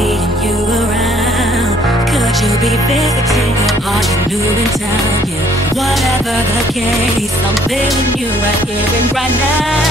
needing you around. Could you be visiting? Are you new in town? Yeah, whatever the case, I'm feeling you right here and right now.